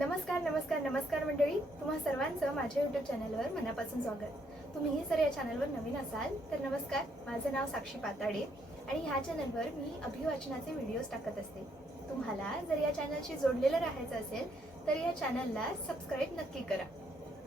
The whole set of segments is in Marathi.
नमस्कार नमस्कार नमस्कार मंडळी. तुम्हा सर्वांचं माझ्या युट्यूब चॅनलवर मनापासून स्वागत. तुम्हीही जर या चॅनलवर नवीन असाल तर नमस्कार. माझं नाव साक्षी पाताडे आणि ह्या चॅनलवर मी अभिवाचनाचे व्हिडिओज टाकत असते. तुम्हाला जर या चॅनलशी जोडलेलं राहायचं असेल तर या चॅनलला सबस्क्राईब नक्की करा.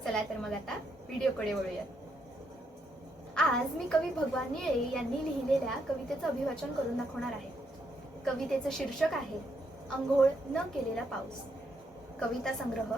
चला तर मग आता व्हिडिओकडे वळूयात. आज मी कवी भगवान निळे यांनी लिहिलेल्या कवितेचं अभिवाचन करून दाखवणार आहे. कवितेचं शीर्षक आहे अंघोळ न केलेला पाऊस. कविता संग्रह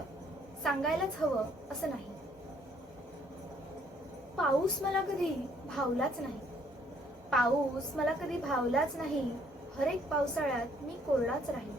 सांगायलाच हवं असं नाही. पाऊस मला कधी भावलाच नाही. पाऊस मला कधी भावलाच नाही. हरेक पावसाळ्यात मी कोरडाच राहील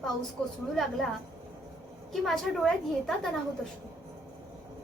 पाऊस कोसळू लागला की माझ्या डोळ्यात येतात अनाहूत अश्रू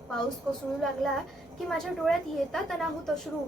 पाऊस कोसळू लागला की माझ्या डोळ्यात येतात अनाहूत अश्रू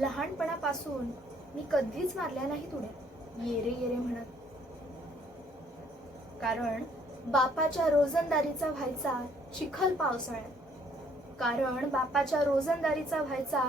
लहानपणापासून मी कधीच मारल्या नाही तुड्या. कारण बापाच्या रोजंदारीचा व्हायचा चिखल पावसाळ्यात. कारण बापाच्या रोजंदारीचा व्हायचा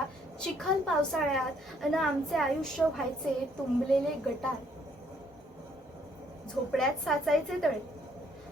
चिखल पावसाळ्यात अन आमचे आयुष्य व्हायचे तुंबलेले गटार. झोपड्यात साचायचे तळे.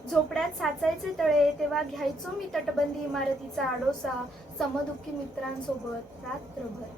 झोपड्यात साचायचे तळे तेव्हा घ्यायचो मी तटबंदी इमारतीचा आडोसा समदुखी मित्रांसोबत रात्रभर.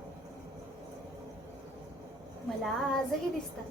मला आजही दिसतात.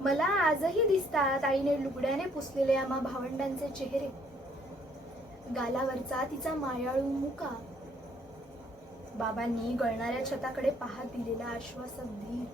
मला आजही दिसतात आईने लुगड्याने पुसलेले आम्हा भावंडांचे चेहरे. गालावरचा तिचा मायाळू मुका. बाबांनी गळणाऱ्या छताकडे पाहत दिलेला आश्वासक धीर.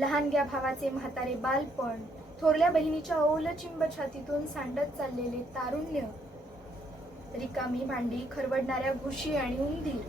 लहानग्या भावाचे म्हातारे बालपण थोरल्या बहिणीच्या ओलचिंब छातीतून सांडत चाललेले तारुण्य. रिकामी भांडी खरवडणाऱ्या घुशी आणि उंदीर.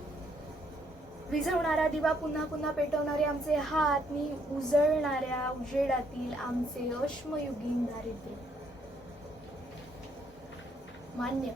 विझवणारा दिवा पुन्हा पुन्हा पेटवणारे आमचे हात मी उजळणाऱ्या उजेडातील आमचे अश्मयुगीन दारिद्र्य मान्य.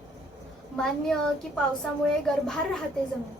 मान्य की पावसामुळे गर्भार राहते जमीन.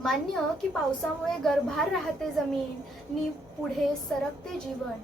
मान्य की पावसामुळे गर्भार राहते जमीन. नी पुढे सरकते जीवन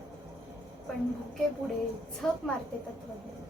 पण भुके पुढे झक मारते तत्वज्ञान.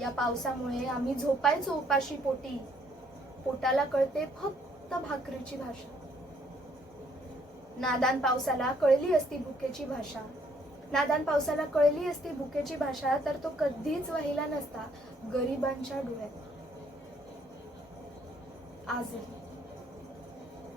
या पावसामुळे आम्ही झोपायचो उपाशी पोटी. पोटाला कळते फक्त भाकरीची भाषा. नादान पावसाला कळली असती भुकेची भाषा. नादान पावसाला कळली असती भुकेची भाषा तर तो कधीच वाहिला नसता गरिबांच्या डोळ्यात. आजही.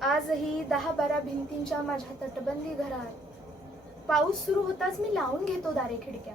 आजही दहा बारा भिंतींच्या माझ्या तटबंदी घरात. पाऊस सुरू होताच मी लावून घेतो दारे खिडक्या.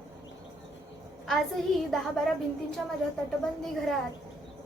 आजही दहा बारा भिंतींच्या माझ्या तटबंदी घरात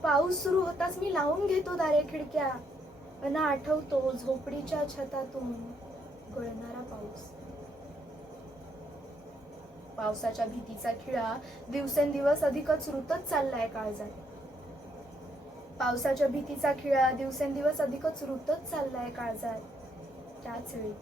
पाऊस सुरू होताच मी लावून घेतो दारे खिडक्या. अन आठवतो झोपडीच्या छतातून गळणारा पाऊस. पावसाच्या भीतीचा खिळा दिवसेंदिवस अधिकच रुतत चाललाय काळजात. पावसाच्या भीतीचा खिळा दिवसेंदिवस अधिकच रुतत चाललाय काळजात. त्याच वेळी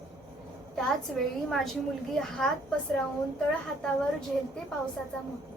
त्याच वेळी माझी मुलगी हात पसरावून तळ हातावर झेलते पावसाचा मोती.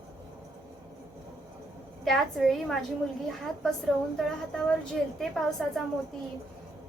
त्याचवेळी माझी मुलगी हात पसरवून तळा हातावर झेलते पावसाचा मोती.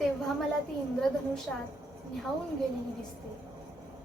तेव्हा मला ती इंद्रधनुष्यात न्याहून गेलेली दिसते.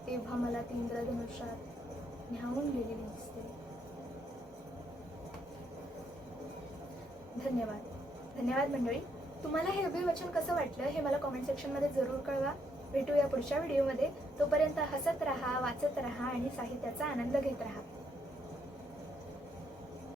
तेव्हा मला ती इंद्रधनुष्यात न्याहून गेलेली दिसते. धन्यवाद. धन्यवाद मंडळी. तुम्हाला हे अभिवचन कसं वाटलं हे मला कॉमेंट सेक्शनमध्ये जरूर कळवा. भेटूया पुढच्या व्हिडिओमध्ये तोपर्यंत हसत राहा वाचत राहा आणि साहित्याचा आनंद घेत राहा.